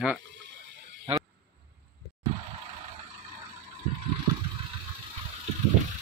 Hello.